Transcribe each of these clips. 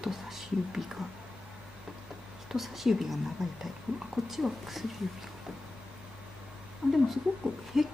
人差し指が人差し指が長いタイプ？あこっちは薬指あでもすごくへ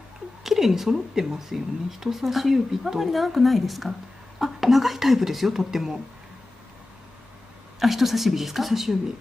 綺麗に揃ってますよね。人差し指と。あんまり長くないですか？あ長いタイプですよとっても。あ人差し指ですか？人差し指。もう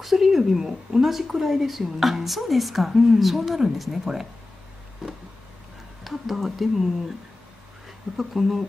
薬指も同じくらいですよね。あそうですか、うん。そうなるんですねこれ。ただでもやっぱこの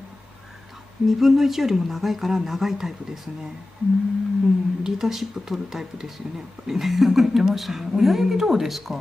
2分の1よりも長いから長いタイプですね。ううん。んリーダーシップ取るタイプですよねやっぱりね。なんか言ってましたね。うん。親指どうですか、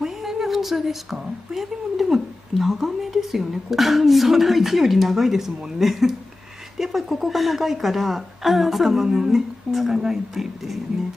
親親指普通ですか？親指もでも長めですよね。ここの2分の1より長いですもんね。でやっぱりここが長いからあの頭のね使うタイって言ってプですよね